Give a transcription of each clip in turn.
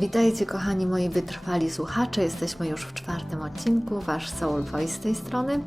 Witajcie kochani moi wytrwali słuchacze, jesteśmy już w czwartym odcinku, Wasz Soul Voice z tej strony.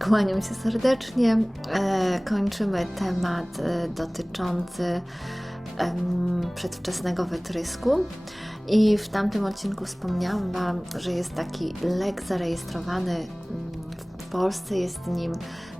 Kłaniam się serdecznie, e, kończymy temat e, dotyczący em, przedwczesnego wytrysku. I w tamtym odcinku wspomniałam Wam, że jest taki lek zarejestrowany mm, w Polsce, jest nim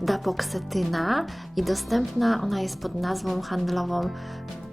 dapoksetyna i dostępna. Ona jest pod nazwą handlową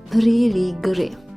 Priligry.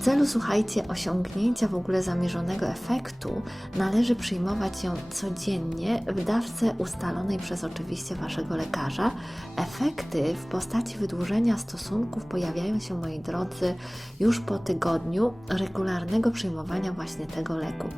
W celu, słuchajcie, osiągnięcia w ogóle zamierzonego efektu należy przyjmować ją codziennie w dawce ustalonej przez oczywiście Waszego lekarza. Efekty w postaci wydłużenia stosunków pojawiają się, moi drodzy, już po tygodniu regularnego przyjmowania właśnie tego leku.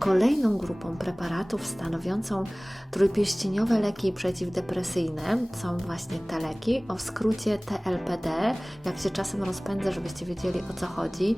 Kolejną grupą preparatów stanowiącą trójpierścieniowe leki przeciwdepresyjne są właśnie te leki, o skrócie TLPD. Jak się czasem rozpędzę, żebyście wiedzieli o co chodzi.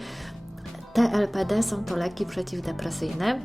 TLPD są to leki przeciwdepresyjne,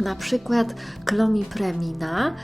na przykład klomipremina,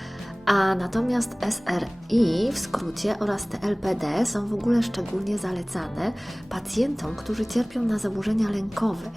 a natomiast SRI w skrócie oraz TLPD są w ogóle szczególnie zalecane pacjentom, którzy cierpią na zaburzenia lękowe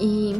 i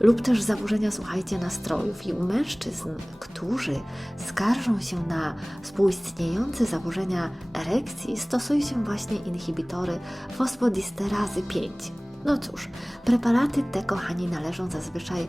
lub też zaburzenia, słuchajcie, nastrojów. I u mężczyzn, którzy skarżą się na współistniejące zaburzenia erekcji, stosuje się właśnie inhibitory fosfodisterazy 5. No cóż, preparaty te, kochani, należą zazwyczaj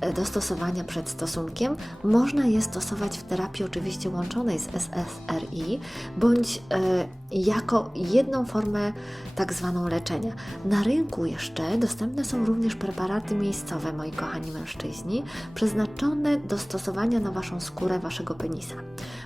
e, do stosowania przed stosunkiem. Można je stosować w terapii oczywiście łączonej z SSRI, bądź e, jako jedną formę tak zwaną leczenia. Na rynku jeszcze dostępne są również preparaty miejscowe, moi kochani mężczyźni, przeznaczone do stosowania na Waszą skórę Waszego penisa.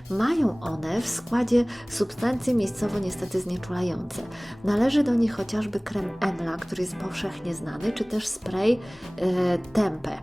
Mają one w składzie substancje miejscowo niestety znieczulające. Należy do nich chociażby krem Emla, który jest powszechnie znany, czy też spray e, Tempe.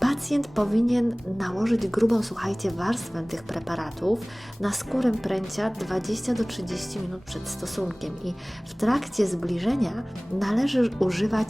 Pacjent powinien nałożyć grubą, słuchajcie, warstwę tych preparatów na skórę pręcia 20 do 30 minut przed stosunkiem i w trakcie zbliżenia należy używać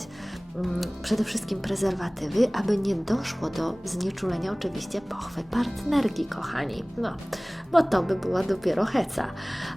mm, przede wszystkim prezerwatywy, aby nie doszło do znieczulenia oczywiście pochwy partnerki, kochani. No, bo to by była dopiero heca.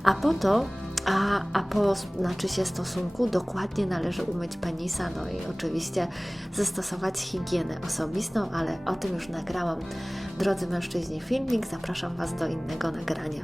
A po to a, a po znaczy się stosunku dokładnie należy umyć penisa, no i oczywiście zastosować higienę osobistą, ale o tym już nagrałam, drodzy mężczyźni, filmik. Zapraszam Was do innego nagrania.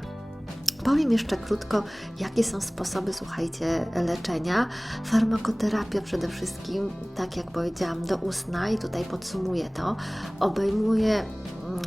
Powiem jeszcze krótko, jakie są sposoby, słuchajcie, leczenia. Farmakoterapia przede wszystkim, tak jak powiedziałam, doustna i tutaj podsumuję to, obejmuje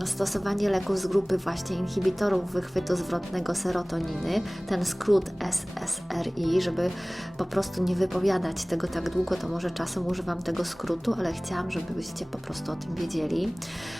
stosowanie leków z grupy właśnie inhibitorów wychwytu zwrotnego serotoniny, ten skrót SSRI, żeby po prostu nie wypowiadać tego tak długo, to może czasem używam tego skrótu, ale chciałam, żebyście po prostu o tym wiedzieli.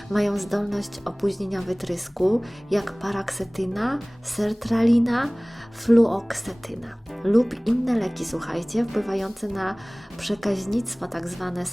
Mają zdolność opóźnienia wytrysku, jak paraksetyna, sertralina, fluoksetyna lub inne leki, słuchajcie, wpływające na przekaźnictwo, tak zwane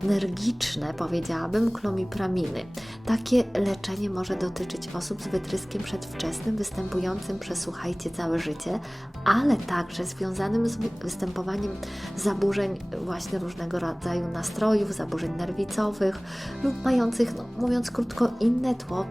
serotonergiczne, powiedziałabym, klomipraminy. Takie leczenie może dotyczyć osób z wytryskiem przedwczesnym, występującym przez, słuchajcie, całe życie, ale także związanym z występowaniem zaburzeń właśnie różnego rodzaju nastrojów, zaburzeń nerwicowych lub mających, no, mówiąc krótko, inne tło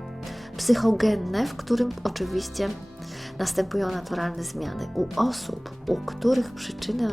psychogenne, w którym oczywiście następują naturalne zmiany. U osób, u których przyczynę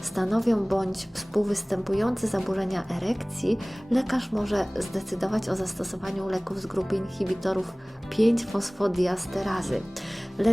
stanowią bądź współwystępujące zaburzenia erekcji, lekarz może zdecydować o zastosowaniu leków z grupy inhibitorów 5-fosfodiasterazy.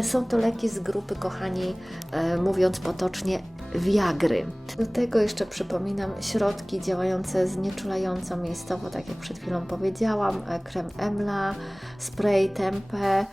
Są to leki z grupy, kochani, e, mówiąc potocznie, Viagry. Do tego jeszcze przypominam środki działające znieczulająco miejscowo, tak jak przed chwilą powiedziałam, e, krem Emla, spray Tempe,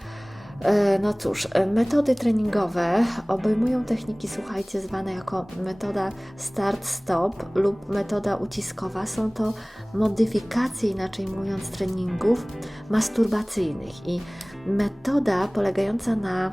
no cóż, e, metody treningowe obejmują techniki, słuchajcie, zwane jako metoda start-stop lub metoda uciskowa. Są to modyfikacje, inaczej mówiąc, treningów masturbacyjnych i metoda polegająca na,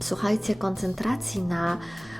słuchajcie, koncentracji na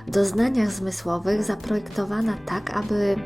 doznaniach zmysłowych, zaprojektowana tak, aby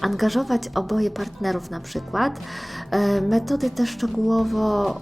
angażować oboje partnerów na przykład. E, metody te szczegółowo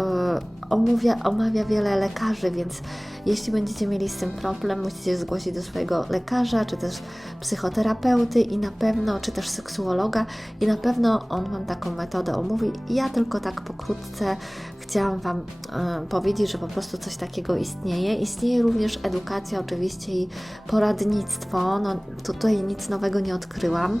e, omawia, wiele lekarzy, więc jeśli będziecie mieli z tym problem, musicie zgłosić do swojego lekarza, czy też psychoterapeuty i na pewno, czy też seksuologa i na pewno on Wam taką metodę omówi. Ja tylko tak pokrótce chciałam Wam e, powiedzieć, że po prostu coś takiego istnieje. Istnieje również edukacja oczywiście i poradnictwo, no tutaj nic nowego nie odkryłam.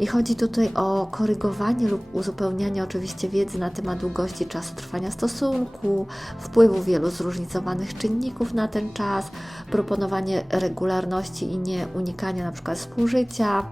I chodzi tutaj o korygowanie lub uzupełnianie oczywiście wiedzy na temat długości czasu trwania stosunku, wpływu wielu zróżnicowanych czynników na ten czas, proponowanie regularności i nie unikania na współżycia,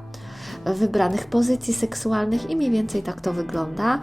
wybranych pozycji seksualnych i mniej więcej tak to wygląda.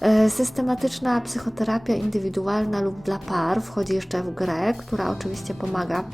E, systematyczna psychoterapia indywidualna lub dla par wchodzi jeszcze w grę, która oczywiście pomaga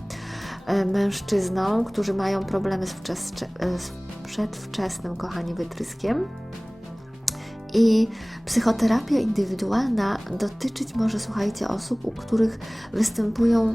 mężczyznom, którzy mają problemy z, e, z przedwczesnym, kochani, wytryskiem. I psychoterapia indywidualna dotyczyć może, słuchajcie, osób, u których występują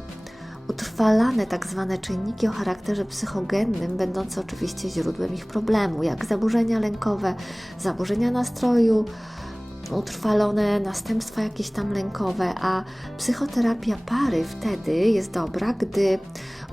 utrwalane tak zwane czynniki o charakterze psychogennym, będące oczywiście źródłem ich problemu, jak zaburzenia lękowe, zaburzenia nastroju, utrwalone następstwa jakieś tam lękowe, a psychoterapia pary wtedy jest dobra, gdy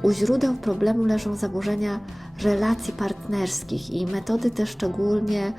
u źródeł problemu leżą zaburzenia relacji partnerskich i metody te szczególnie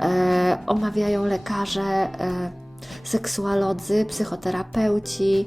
e, omawiają lekarze, e, seksualodzy, psychoterapeuci,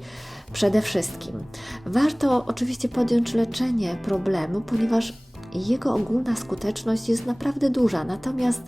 przede wszystkim. Warto oczywiście podjąć leczenie problemu, ponieważ jego ogólna skuteczność jest naprawdę duża, natomiast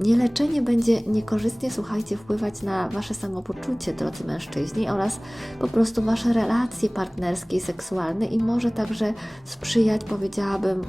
nieleczenie będzie niekorzystnie, słuchajcie, wpływać na Wasze samopoczucie, drodzy mężczyźni, oraz po prostu Wasze relacje partnerskie i seksualne i może także sprzyjać, powiedziałabym,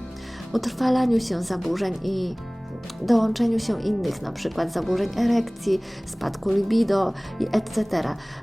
utrwalaniu się zaburzeń i dołączeniu się innych, na przykład zaburzeń erekcji, spadku libido etc.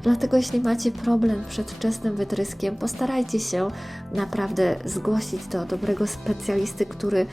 Dlatego jeśli macie problem z przedwczesnym wytryskiem, postarajcie się naprawdę zgłosić do dobrego specjalisty, który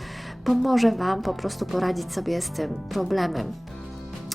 pomoże Wam po prostu poradzić sobie z tym problemem.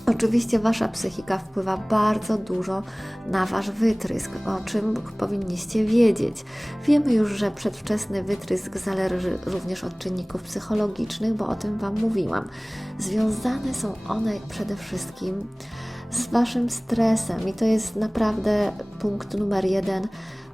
Oczywiście Wasza psychika wpływa bardzo dużo na Wasz wytrysk, o czym powinniście wiedzieć. Wiemy już, że przedwczesny wytrysk zależy również od czynników psychologicznych, bo o tym Wam mówiłam. Związane są one przede wszystkim z Waszym stresem i to jest naprawdę punkt numer jeden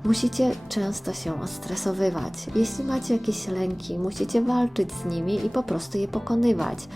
Musicie często się ostresowywać. Jeśli macie jakieś lęki, musicie walczyć z nimi i po prostu je pokonywać,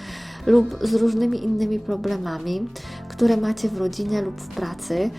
lub z różnymi innymi problemami, które macie w rodzinie lub w pracy.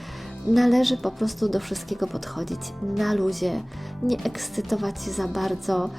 Należy po prostu do wszystkiego podchodzić na luzie, nie ekscytować się za bardzo,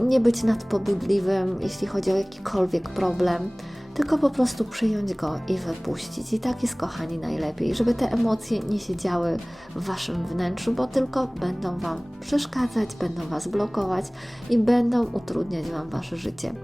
nie być nadpobudliwym, jeśli chodzi o jakikolwiek problem tylko po prostu przyjąć go i wypuścić. I tak jest, kochani, najlepiej, żeby te emocje nie siedziały w waszym wnętrzu, bo tylko będą wam przeszkadzać, będą was blokować i będą utrudniać wam wasze życie.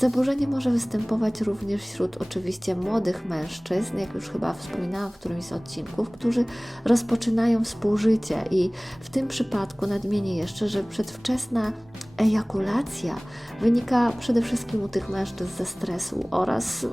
Zaburzenie może występować również wśród oczywiście młodych mężczyzn, jak już chyba wspominałam w którymś z odcinków, którzy rozpoczynają współżycie i w tym przypadku nadmienię jeszcze, że przedwczesna ejakulacja wynika przede wszystkim u tych mężczyzn ze stresu oraz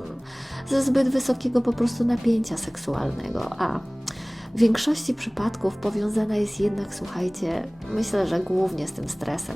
ze zbyt wysokiego po prostu napięcia seksualnego, a w większości przypadków powiązana jest jednak, słuchajcie, myślę, że głównie z tym stresem.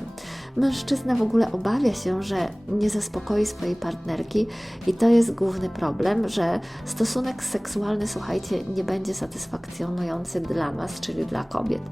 Mężczyzna w ogóle obawia się, że nie zaspokoi swojej partnerki i to jest główny problem, że stosunek seksualny, słuchajcie, nie będzie satysfakcjonujący dla nas, czyli dla kobiet.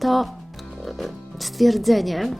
To e, stwierdzenie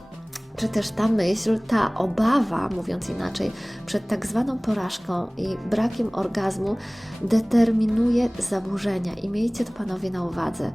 czy też ta myśl, ta obawa, mówiąc inaczej, przed tak zwaną porażką i brakiem orgazmu determinuje zaburzenia i miejcie to panowie na uwadze.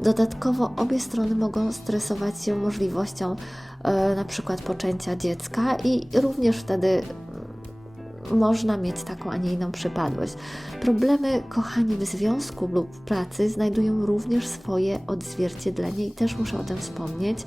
Dodatkowo obie strony mogą stresować się możliwością e, na przykład poczęcia dziecka i również wtedy można mieć taką, a nie inną przypadłość. Problemy, kochani, w związku lub w pracy znajdują również swoje odzwierciedlenie i też muszę o tym wspomnieć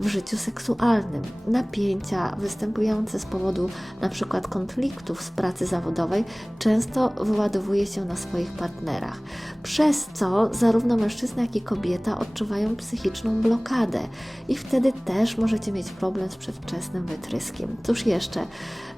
w życiu seksualnym. Napięcia występujące z powodu przykład konfliktów z pracy zawodowej często wyładowuje się na swoich partnerach, przez co zarówno mężczyzna, jak i kobieta odczuwają psychiczną blokadę i wtedy też możecie mieć problem z przedwczesnym wytryskiem. Cóż jeszcze?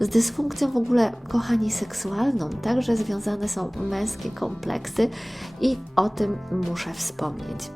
Z dysfunkcją w ogóle kochani, seksualną także związane są męskie kompleksy i o tym muszę wspomnieć.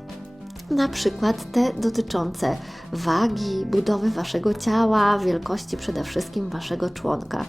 Na przykład te dotyczące wagi, budowy waszego ciała, wielkości przede wszystkim waszego członka.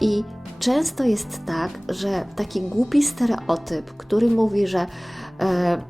I często jest tak, że taki głupi stereotyp, który mówi, że e,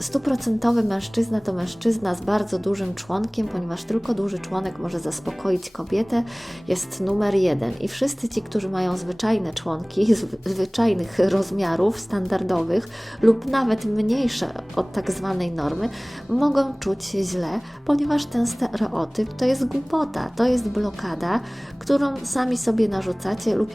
stuprocentowy mężczyzna to mężczyzna z bardzo dużym członkiem, ponieważ tylko duży członek może zaspokoić kobietę, jest numer jeden. I wszyscy ci, którzy mają zwyczajne członki, zw- zwyczajnych rozmiarów, standardowych lub nawet mniejsze od tak zwanej normy, mogą czuć się źle, ponieważ ten stereotyp to jest głupota, to jest blokada, którą sami sobie narzucacie lub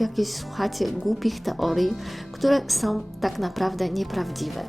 jakieś słuchacie głupich teorii, które są tak naprawdę nieprawdziwe.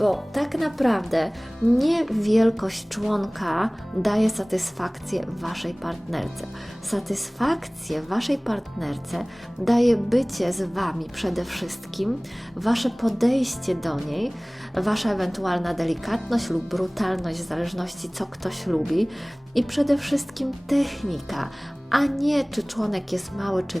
Bo tak naprawdę nie wielkość członka daje satysfakcję waszej partnerce. Satysfakcję waszej partnerce daje bycie z wami przede wszystkim, wasze podejście do niej, wasza ewentualna delikatność lub brutalność, w zależności co ktoś lubi, i przede wszystkim technika, a nie czy członek jest mały czy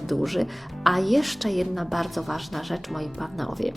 duży. A jeszcze jedna bardzo ważna rzecz, moi panowie.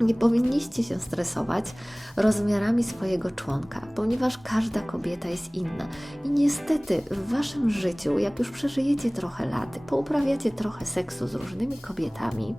Nie powinniście się stresować rozmiarami swojego członka, ponieważ każda kobieta jest inna. I niestety w waszym życiu, jak już przeżyjecie trochę lat, pouprawiacie trochę seksu z różnymi kobietami,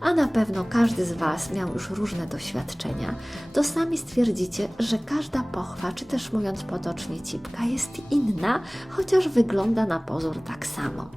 a na pewno każdy z Was miał już różne doświadczenia, to sami stwierdzicie, że każda pochwa, czy też mówiąc potocznie cipka, jest inna, chociaż wygląda na pozór tak samo.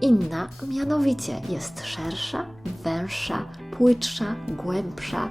Inna mianowicie jest szersza, węższa, płytsza, głębsza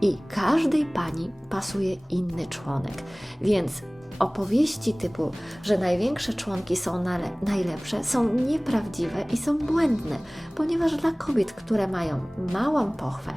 i każdej pani pasuje inny członek. Więc opowieści typu, że największe członki są najlepsze, są nieprawdziwe i są błędne, ponieważ dla kobiet, które mają małą pochwę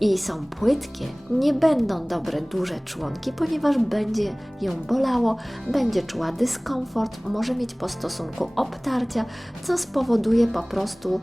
i są płytkie, nie będą dobre duże członki, ponieważ będzie ją bolało, będzie czuła dyskomfort, może mieć po stosunku obtarcia, co spowoduje po prostu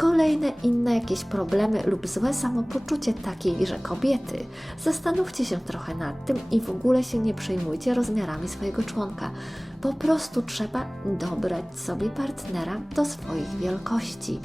kolejne inne jakieś problemy lub złe samopoczucie takiej, że kobiety. Zastanówcie się trochę nad tym i w ogóle się nie przejmujcie rozmiarami swojego członka. Po prostu trzeba dobrać sobie partnera do swoich wielkości.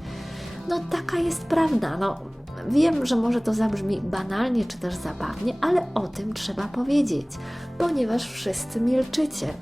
No taka jest prawda. No, wiem, że może to zabrzmi banalnie czy też zabawnie, ale o tym trzeba powiedzieć, ponieważ wszyscy milczycie.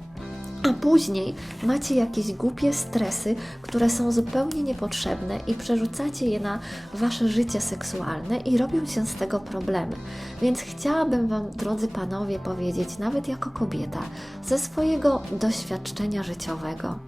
A później macie jakieś głupie stresy, które są zupełnie niepotrzebne i przerzucacie je na wasze życie seksualne i robią się z tego problemy. Więc chciałabym Wam, drodzy panowie, powiedzieć, nawet jako kobieta, ze swojego doświadczenia życiowego,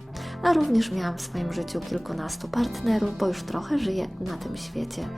a również miałam w swoim życiu kilkunastu partnerów, bo już trochę żyję na tym świecie.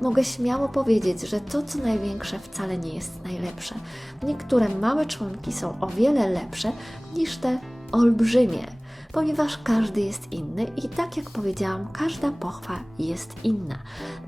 Mogę śmiało powiedzieć, że to, co największe, wcale nie jest najlepsze. Niektóre małe członki są o wiele lepsze niż te olbrzymie, ponieważ każdy jest inny i tak jak powiedziałam, każda pochwa jest inna.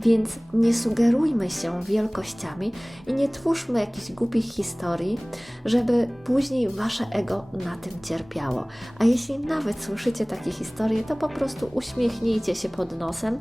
Więc nie sugerujmy się wielkościami i nie twórzmy jakichś głupich historii, żeby później wasze ego na tym cierpiało. A jeśli nawet słyszycie takie historie, to po prostu uśmiechnijcie się pod nosem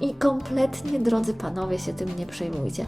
i kompletnie, drodzy panowie, się tym nie przejmujcie.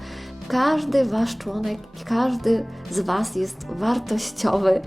Każdy wasz członek, każdy z was jest wartościowy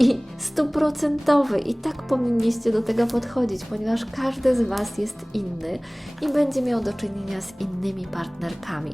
i stuprocentowy i tak powinniście do tego podchodzić, ponieważ każdy z Was jest inny i będzie miał do czynienia z innymi partnerkami.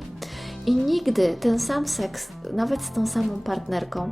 I nigdy ten sam seks, nawet z tą samą partnerką,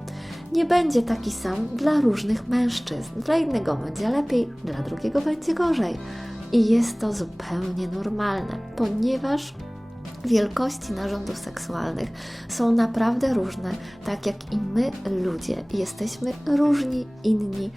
nie będzie taki sam dla różnych mężczyzn. Dla jednego będzie lepiej, dla drugiego będzie gorzej. I jest to zupełnie normalne, ponieważ wielkości narządów seksualnych są naprawdę różne, tak jak i my, ludzie, jesteśmy różni, inni,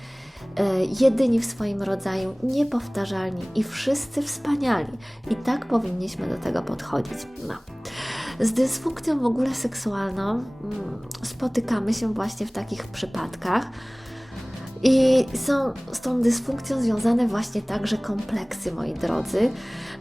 e, jedyni w swoim rodzaju, niepowtarzalni i wszyscy wspaniali. I tak powinniśmy do tego podchodzić. No. Z dysfunkcją w ogóle seksualną mm, spotykamy się właśnie w takich przypadkach. I są z tą dysfunkcją związane właśnie także kompleksy, moi drodzy,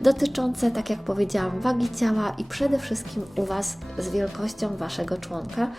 dotyczące, tak jak powiedziałam, wagi ciała i przede wszystkim u Was z wielkością Waszego członka.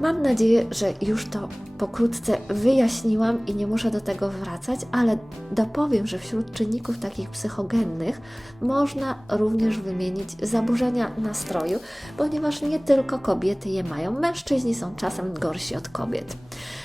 Mam nadzieję, że już to pokrótce wyjaśniłam i nie muszę do tego wracać, ale dopowiem, że wśród czynników takich psychogennych można również wymienić zaburzenia nastroju, ponieważ nie tylko kobiety je mają, mężczyźni są czasem gorsi od kobiet.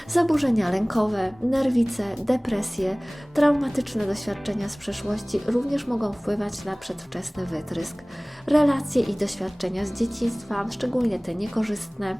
Zaburzenia lękowe, nerwice, depresje, traumatyczne doświadczenia z przeszłości również mogą wpływać na przedwczesny wytrysk. Relacje i doświadczenia z dzieciństwa, szczególnie te niekorzystne,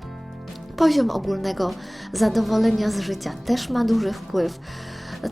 Poziom ogólnego zadowolenia z życia też ma duży wpływ.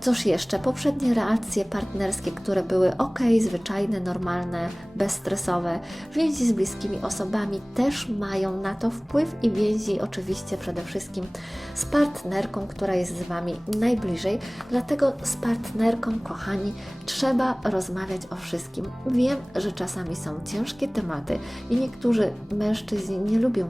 Cóż jeszcze? Poprzednie reakcje partnerskie, które były ok, zwyczajne, normalne, bezstresowe. Więzi z bliskimi osobami też mają na to wpływ i więzi oczywiście przede wszystkim z partnerką, która jest z Wami najbliżej. Dlatego z partnerką, kochani, trzeba rozmawiać o wszystkim. Wiem, że czasami są ciężkie tematy i niektórzy mężczyźni nie lubią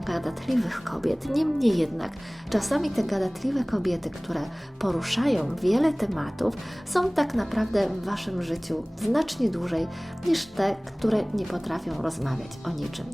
gadatliwych kobiet. Niemniej jednak, czasami te gadatliwe kobiety, które poruszają wiele tematów, są tak naprawdę w Waszym życiu znacznie dłużej niż te, które nie potrafią rozmawiać o niczym.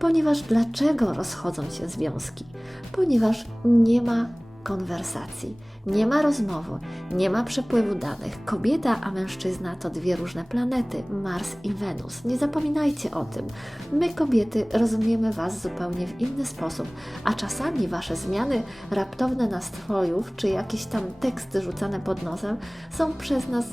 Ponieważ dlaczego rozchodzą się związki? Ponieważ nie ma konwersacji, nie ma rozmowy, nie ma przepływu danych. Kobieta a mężczyzna to dwie różne planety, Mars i Wenus. Nie zapominajcie o tym. My, kobiety, rozumiemy Was zupełnie w inny sposób, a czasami Wasze zmiany raptowne nastrojów czy jakieś tam teksty rzucane pod nosem są przez nas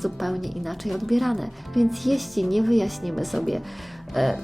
zupełnie inaczej odbierane. Więc jeśli nie wyjaśnimy sobie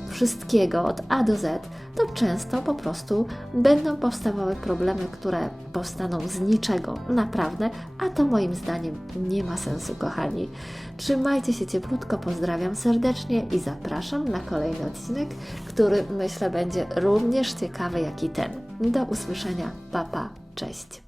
wszystkiego od A do Z, to często po prostu będą powstawały problemy, które powstaną z niczego, naprawdę, a to moim zdaniem nie ma sensu, kochani. Trzymajcie się cieplutko, pozdrawiam serdecznie i zapraszam na kolejny odcinek, który myślę będzie również ciekawy jak i ten. Do usłyszenia, papa, pa, cześć.